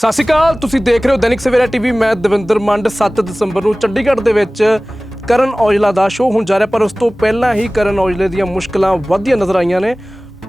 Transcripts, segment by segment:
ਸਤਿ ਸ਼੍ਰੀ ਅਕਾਲ, ਤੁਸੀਂ ਦੇਖ ਰਹੇ ਹੋ ਦੈਨਿਕ ਸਵੇਰਾ ਟੀਵੀ। ਮੈਂ ਦਵਿੰਦਰ ਮੰਡ 7 ਦਸੰਬਰ ਨੂੰ ਚੰਡੀਗੜ੍ਹ ਦੇ ਵਿੱਚ ਕਰਨ ਔਜਲਾ ਦਾ ਸ਼ੋਅ ਹੋਣ ਜਾ ਰਿਹਾ, ਪਰ ਉਸ ਤੋਂ ਪਹਿਲਾਂ ਹੀ ਕਰਨ ਔਜਲੇ ਦੀਆਂ ਮੁਸ਼ਕਲਾਂ ਵਧਦੀਆਂ ਨਜ਼ਰ ਆਈਆਂ ਨੇ।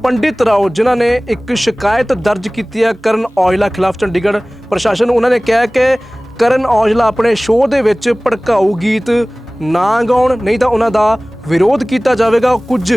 ਪੰਡਿਤ ਰਾਓ, ਜਿਨ੍ਹਾਂ ਨੇ ਇੱਕ ਸ਼ਿਕਾਇਤ ਦਰਜ ਕੀਤੀ ਹੈ ਕਰਨ ਔਜਲਾ ਖਿਲਾਫ ਚੰਡੀਗੜ੍ਹ ਪ੍ਰਸ਼ਾਸਨ ਨੂੰ ਉਹਨਾਂ ਨੇ ਕਿਹਾ ਕਿ ਕਰਨ ਔਜਲਾ ਆਪਣੇ ਸ਼ੋਅ ਦੇ ਵਿੱਚ ਭੜਕਾਊ ਗੀਤ ਨਾ ਗਾਉਣ, ਨਹੀਂ ਤਾਂ ਉਹਨਾਂ ਦਾ ਵਿਰੋਧ ਕੀਤਾ ਜਾਵੇਗਾ। ਕੁਝ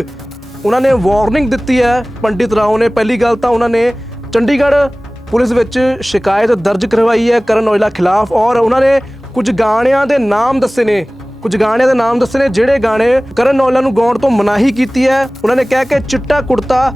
ਉਹਨਾਂ ਨੇ ਵਾਰਨਿੰਗ ਦਿੱਤੀ ਹੈ ਪੰਡਿਤ ਰਾਓ ਨੇ। ਪਹਿਲੀ ਗੱਲ ਤਾਂ ਉਹਨਾਂ ਨੇ ਚੰਡੀਗੜ੍ਹ ਪੁਲਿਸ ਵਿੱਚ ਸ਼ਿਕਾਇਤ ਦਰਜ ਕਰਵਾਈ ਹੈ ਕਰਨ ਔਜਲਾ ਖਿਲਾਫ ਔਰ ਉਹਨਾਂ ਨੇ ਕੁਝ ਗਾਣਿਆਂ ਦੇ ਨਾਮ ਦੱਸੇ ਨੇ। ਕੁਝ ਗਾਣਿਆਂ ਦੇ ਨਾਮ ਦੱਸੇ ਨੇ ਜਿਹੜੇ ਗਾਣੇ ਕਰਨ ਔਜਲਾ ਨੂੰ ਗਾਉਣ ਤੋਂ ਮਨਾਹੀ ਕੀਤੀ ਹੈ। ਉਹਨਾਂ ਨੇ ਕਿਹਾ ਕਿ ਚਿੱਟਾ ਕੁੜਤਾ,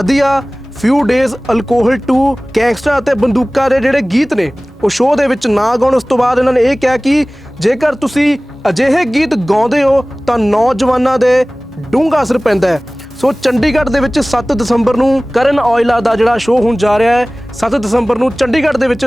ਅਧਿਆ few days alcohol to gangster ਅਤੇ ਬੰਦੂਕਾਂ ਦੇ ਜਿਹੜੇ ਗੀਤ ਨੇ, ਉਹ ਸ਼ੋਅ ਦੇ ਵਿੱਚ ਨਾ ਗਾਉਣ। ਉਸ ਤੋਂ ਬਾਅਦ ਇਹਨਾਂ ਨੇ ਇਹ ਕਿਹਾ ਕਿ ਜੇਕਰ ਤੁਸੀਂ ਅਜਿਹੇ ਗੀਤ ਗਾਉਂਦੇ ਹੋ ਤਾਂ ਨੌਜਵਾਨਾਂ ਦੇ ਡੂੰਘਾ ਅਸਰ ਪੈਂਦਾ ਹੈ। ਸੋ ਚੰਡੀਗੜ੍ਹ ਦੇ ਵਿੱਚ 7 ਦਸੰਬਰ ਨੂੰ ਕਰਨ ਔਜਲਾ ਦਾ ਜਿਹੜਾ ਸ਼ੋਅ ਹੋਣ ਜਾ ਰਿਹਾ ਹੈ। 7 ਦਸੰਬਰ ਨੂੰ ਚੰਡੀਗੜ੍ਹ ਦੇ ਵਿੱਚ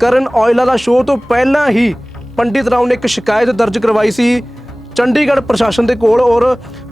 ਕਰਨ ਔਜਲਾ ਦਾ ਸ਼ੋਅ ਤੋਂ ਪਹਿਲਾਂ ਹੀ ਪੰਡਿਤ ਰਾਓ ਨੇ ਇੱਕ ਸ਼ਿਕਾਇਤ ਦਰਜ ਕਰਵਾਈ ਸੀ। ਚੰਡੀਗੜ੍ਹ ਪ੍ਰਸ਼ਾਸਨ ਦੇ ਕੋਲ ਔਰ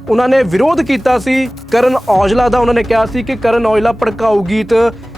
ਉਹਨਾਂ ਨੇ ਵਿਰੋਧ ਕੀਤਾ ਸੀ। ਕਰਨ ਔਜਲਾ ਦਾ ਉਹਨਾਂ ਨੇ ਕਿਹਾ ਸੀ ਕਿ ਕਰਨ ਔਜਲਾ ਭੜਕਾਊ ਗੀਤ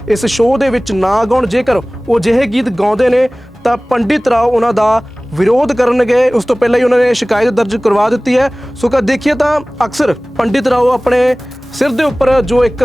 ਇਸ ਸ਼ੋਅ ਦੇ ਵਿੱਚ ਨਾ ਗਾਉਣ। ਜੇਕਰ ਉਹ ਜਿਹੇ ਗੀਤ ਗਾਉਂਦੇ ਨੇ ਤਾਂ ਪੰਡਿਤ ਰਾਓ ਉਹਨਾਂ ਦਾ ਵਿਰੋਧ ਕਰਨਗੇ, ਉਸ ਤੋਂ ਪਹਿਲਾਂ ਹੀ ਉਹਨਾਂ ਨੇ ਸ਼ਿਕਾਇਤ ਦਰਜ ਕਰਵਾ ਦਿੱਤੀ ਹੈ। ਸੋ ਕਾ ਦੇਖੀਏ ਤਾਂ ਅਕਸਰ ਪੰਡਿਤ ਰਾਓ ਆਪਣੇ ਸਿਰ ਦੇ ਉੱਪਰ ਜੋ ਇੱਕ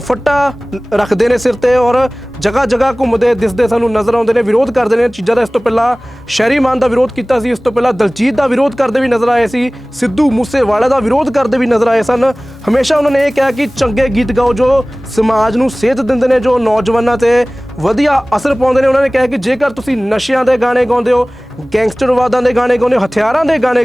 ਫੱਟਾ ਰੱਖਦੇ ਨੇ ਸਿਰ ਤੇ ਔਰ ਜਗ੍ਹਾ ਜਗ੍ਹਾ ਘੁੰਮਦੇ, ਦਿਸਦੇ ਸਾਨੂੰ ਨਜ਼ਰ ਆਉਂਦੇ ਨੇ, ਵਿਰੋਧ ਕਰਦੇ ਨੇ। ਚੀਜ਼ਾਂ ਦਾ ਇਸ ਤੋਂ ਪਹਿਲਾਂ ਸ਼ਹਿਰੀ ਮਾਨ ਦਾ ਵਿਰੋਧ ਕੀਤਾ ਸੀ, ਇਸ ਤੋਂ ਪਹਿਲਾਂ ਦਲਜੀਤ ਦਾ ਵਿਰੋਧ ਕਰਦੇ ਵੀ ਨਜ਼ਰ ਆਏ ਸੀ, ਸਿੱਧੂ ਮੂਸੇਵਾਲਾ ਦਾ ਵਿਰੋਧ ਕਰਦੇ ਵੀ ਨਜ਼ਰ ਆਏ ਸਨ। ਹਮੇਸ਼ਾ ਉਹਨਾਂ ਨੇ ਇਹ ਕਿਹਾ ਕਿ ਚੰਗੇ ਗੀਤ ਗਾਓ, ਜੋ ਸਮਾਜ ਨੂੰ ਸੇਧ ਦਿੰਦੇ ਨੇ, ਜੋ ਨੌਜਵਾਨਾਂ ਤੇ ਵਧੀਆ ਅਸਰ ਪਾਉਂਦੇ ਨੇ। ਉਹਨਾਂ ਨੇ ਕਿਹਾ ਕਿ ਜੇਕਰ ਤੁਸੀਂ ਨਸ਼ਿਆਂ ਦੇ ਗਾਣੇ ਗਾਉਂਦੇ ਹੋ, ਗੈਂਗਸਟਰਵਾਦਾਂ ਦੇ ਗਾਣੇ ਗਾਉਂਦੇ ਹੋ, ਹਥਿਆਰਾਂ ਦੇ ਗਾਣੇ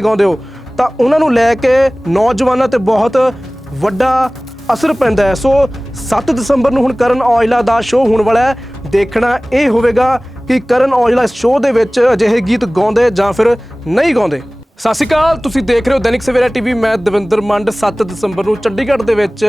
ਗਾਉਂਦੇ ਹੋ, ਤਾਂ ਉਹਨਾਂ ਨੂੰ ਲੈ ਕੇ ਨੌਜਵਾਨਾਂ ਤੇ ਬਹੁਤ ਵੱਡਾ ਅਸਰ ਪੈਂਦਾ ਹੈ। ਸੋ 7 ਦਸੰਬਰ ਨੂੰ ਹੁਣ ਕਰਨ ਔਜਲਾ ਦਾ ਸ਼ੋਅ ਹੋਣ ਵਾਲਾ ਹੈ। ਦੇਖਣਾ ਇਹ ਹੋਵੇਗਾ ਕਿ ਕਰਨ ਔਜਲਾ ਇਸ ਸ਼ੋਅ ਦੇ ਵਿੱਚ ਅਜਿਹੇ ਗੀਤ ਗਾਉਂਦੇ ਜਾਂ ਫਿਰ ਨਹੀਂ ਗਾਉਂਦੇ। ਸਤਿ ਸ਼੍ਰੀ ਅਕਾਲ, ਤੁਸੀਂ ਦੇਖ ਰਹੇ ਹੋ ਦੈਨਿਕ ਸਵੇਰਾ ਟੀਵੀ। ਮੈਂ ਦਵਿੰਦਰ ਮੰਡ 7 ਦਸੰਬਰ ਨੂੰ ਚੰਡੀਗੜ੍ਹ ਦੇ ਵਿੱਚ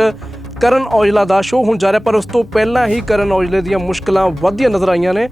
ਕਰਨ ਔਜਲਾ ਦਾ ਸ਼ੋਅ ਹੋਣ ਜਾ ਰਿਹਾ, ਪਰ ਉਸ ਤੋਂ ਪਹਿਲਾਂ ਹੀ ਕਰਨ ਔਜਲੇ ਦੀਆਂ ਮੁਸ਼ਕਲਾਂ ਵਧਦੀਆਂ ਨਜ਼ਰ ਆਈਆਂ ਨੇ।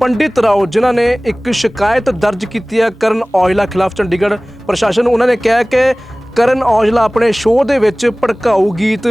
ਪੰਡਿਤ ਰਾਓ, ਜਿਨ੍ਹਾਂ ਨੇ ਇੱਕ ਸ਼ਿਕਾਇਤ ਦਰਜ ਕੀਤੀ ਹੈ ਕਰਨ ਔਜਲਾ ਖਿਲਾਫ ਚੰਡੀਗੜ੍ਹ ਪ੍ਰਸ਼ਾਸਨ ਨੂੰ, ਉਹਨਾਂ ਨੇ ਕਿਹਾ ਕਿ ਕਰਨ ਔਜਲਾ ਆਪਣੇ ਸ਼ੋਅ ਦੇ ਵਿੱਚ ਭੜਕਾਊ ਗੀਤ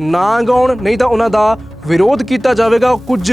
ਨਾ ਗਾਉਣ, ਨਹੀਂ ਤਾਂ ਉਹਨਾਂ ਦਾ ਵਿਰੋਧ ਕੀਤਾ ਜਾਵੇਗਾ। ਕੁਝ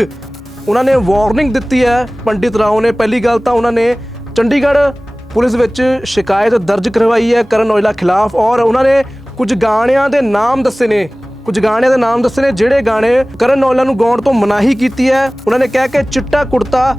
ਉਹਨਾਂ ਨੇ ਵਾਰਨਿੰਗ ਦਿੱਤੀ ਹੈ, ਪੰਡਿਤ ਰਾਓ ਨੇ ਪਹਿਲੀ ਗੱਲ ਤਾਂ ਉਹਨਾਂ ਨੇ ਚੰਡੀਗੜ੍ਹ ਪੁਲਿਸ ਵਿੱਚ ਸ਼ਿਕਾਇਤ ਦਰਜ ਕਰਵਾਈ ਹੈ ਕਰਨ ਔਜਲਾ ਖਿਲਾਫ ਔਰ ਉਹਨਾਂ ਨੇ ਕੁਝ ਗਾਣਿਆਂ ਦੇ ਨਾਮ ਦੱਸੇ ਨੇ। ਕੁਝ ਗਾਣਿਆਂ ਦੇ ਨਾਮ ਦੱਸੇ ਨੇ, ਜਿਹੜੇ ਗਾਣੇ ਕਰਨ ਔਜਲਾ ਨੂੰ ਗਾਉਣ ਤੋਂ ਮਨਾਹੀ ਕੀਤੀ ਹੈ। ਉਹਨਾਂ ਨੇ ਕਿਹਾ ਕਿ ਚਿੱਟਾ ਕੁੜਤਾ,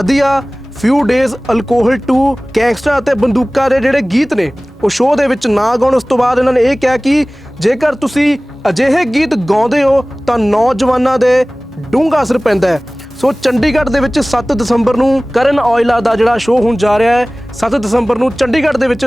ਅਧਿਆ few days alcohol to gangster ਅਤੇ ਬੰਦੂਕਾਂ ਦੇ ਜਿਹੜੇ ਗੀਤ ਨੇ ਉਹ ਸ਼ੋਅ ਦੇ ਵਿੱਚ ਨਾ ਗਾਉਣ, ਉਸ ਤੋਂ ਬਾਅਦ ਇਹਨਾਂ ਨੇ ਇਹ ਕਿਹਾ ਕਿ ਜੇਕਰ ਤੁਸੀਂ ਅਜਿਹੇ ਗੀਤ ਗਾਉਂਦੇ ਹੋ, ਤਾਂ ਨੌਜਵਾਨਾਂ ਦੇ ਡੂੰਘਾ ਅਸਰ ਪੈਂਦਾ ਹੈ। ਸੋ ਚੰਡੀਗੜ੍ਹ ਦੇ ਵਿੱਚ 7 ਦਸੰਬਰ ਨੂੰ ਕਰਨ ਔਜਲਾ ਦਾ ਜਿਹੜਾ ਸ਼ੋਅ ਹੋਣ ਜਾ ਰਿਹਾ ਹੈ 7 ਦਸੰਬਰ ਨੂੰ ਚੰਡੀਗੜ੍ਹ ਦੇ ਵਿੱਚ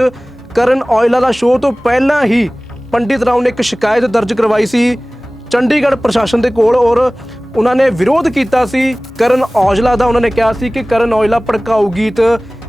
ਕਰਨ ਔਜਲਾ ਦਾ ਸ਼ੋਅ ਤੋਂ ਪਹਿਲਾਂ ਹੀ ਪੰਡਿਤ ਰਾਓ ਨੇ ਇੱਕ ਸ਼ਿਕਾਇਤ ਦਰਜ ਕਰਵਾਈ ਸੀ ਚੰਡੀਗੜ੍ਹ ਪ੍ਰਸ਼ਾਸਨ ਦੇ ਕੋਲ ਔਰ ਉਹਨਾਂ ਨੇ ਵਿਰੋਧ ਕੀਤਾ ਸੀ। ਕਰਨ ਔਜਲਾ ਦਾ ਉਹਨਾਂ ਨੇ ਕਿਹਾ ਸੀ ਕਿ ਕਰਨ ਔਜਲਾ ਭੜਕਾਊ ਗੀਤ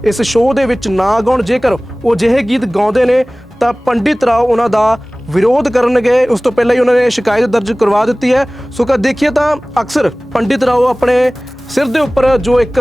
ਇਸ ਸ਼ੋਅ ਦੇ ਵਿੱਚ ਨਾ ਗਾਉਣ। ਜੇਕਰ ਉਹ ਜਿਹੇ ਗੀਤ ਗਾਉਂਦੇ ਨੇ, ਤਾਂ ਪੰਡਿਤ ਰਾਓ ਉਹਨਾਂ ਦਾ ਵਿਰੋਧ ਕਰਨਗੇ। ਉਸ ਤੋਂ ਪਹਿਲਾਂ ਹੀ ਉਹਨਾਂ ਨੇ ਸ਼ਿਕਾਇਤ ਦਰਜ ਕਰਵਾ ਦਿੱਤੀ ਹੈ। ਸੋ ਕਾ ਦੇਖੀਏ ਤਾਂ ਅਕਸਰ ਪੰਡਿਤ ਰਾਓ ਆਪਣੇ ਸਿਰ ਦੇ ਉੱਪਰ ਜੋ ਇੱਕ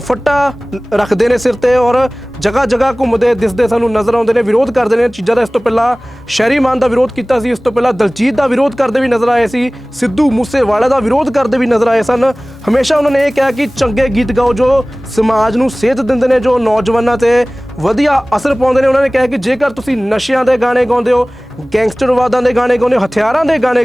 ਫੱਟਾ ਰੱਖਦੇ ਨੇ ਸਿਰ ਤੇ ਔਰ ਜਗ੍ਹਾ ਜਗ੍ਹਾ ਘੁੰਮਦੇ, ਦਿਸਦੇ ਸਾਨੂੰ ਨਜ਼ਰ ਆਉਂਦੇ ਨੇ, ਵਿਰੋਧ ਕਰਦੇ ਨੇ। ਚੀਜ਼ਾਂ ਦਾ ਇਸ ਤੋਂ ਪਹਿਲਾਂ ਸ਼ਹਿਰੀ ਮਾਨ ਦਾ ਵਿਰੋਧ ਕੀਤਾ ਸੀ, ਇਸ ਤੋਂ ਪਹਿਲਾਂ ਦਲਜੀਤ ਦਾ ਵਿਰੋਧ ਕਰਦੇ ਵੀ ਨਜ਼ਰ ਆਏ ਸੀ, ਸਿੱਧੂ ਮੂਸੇਵਾਲਾ ਦਾ ਵਿਰੋਧ ਕਰਦੇ ਵੀ ਨਜ਼ਰ ਆਏ ਸਨ। ਹਮੇਸ਼ਾ ਉਹਨਾਂ ਨੇ ਇਹ ਕਿਹਾ ਕਿ ਚੰਗੇ ਗੀਤ ਗਾਓ ਜੋ ਸਮਾਜ ਨੂੰ ਸੇਧ ਦਿੰਦੇ ਨੇ, ਜੋ ਨੌਜਵਾਨਾਂ ਤੇ ਵਧੀਆ ਅਸਰ ਪਾਉਂਦੇ ਨੇ। ਉਹਨਾਂ ਨੇ ਕਿਹਾ ਕਿ ਜੇਕਰ ਤੁਸੀਂ ਨਸ਼ਿਆਂ ਦੇ ਗਾਣੇ ਗਾਉਂਦੇ ਹੋ, ਗੈਂਗਸਟਰਵਾਦਾਂ ਦੇ ਗਾਣੇ ਗਾਉਂਦੇ ਹੋ, ਹਥਿਆਰਾਂ ਦੇ ਗਾਣੇ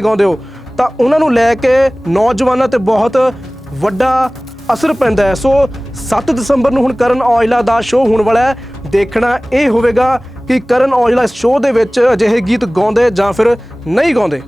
ਗਾਉਂਦੇ ਹੋ, ਤਾਂ ਉਹਨਾਂ ਨੂੰ ਲੈ ਕੇ ਨੌਜਵਾਨਾਂ ਤੇ ਬਹੁਤ ਵੱਡਾ ਅਸਰ ਪੈਂਦਾ ਹੈ। ਸੋ 7 ਦਸੰਬਰ ਨੂੰ ਹੁਣ ਕਰਨ ਔਜਲਾ ਦਾ ਸ਼ੋਅ ਹੋਣ ਵਾਲਾ ਹੈ। ਦੇਖਣਾ ਇਹ ਹੋਵੇਗਾ ਕਿ ਕਰਨ ਔਜਲਾ ਇਸ ਸ਼ੋਅ ਦੇ ਵਿੱਚ ਅਜਿਹੇ ਗੀਤ ਗਾਉਂਦੇ ਜਾਂ ਫਿਰ ਨਹੀਂ ਗਾਉਂਦੇ।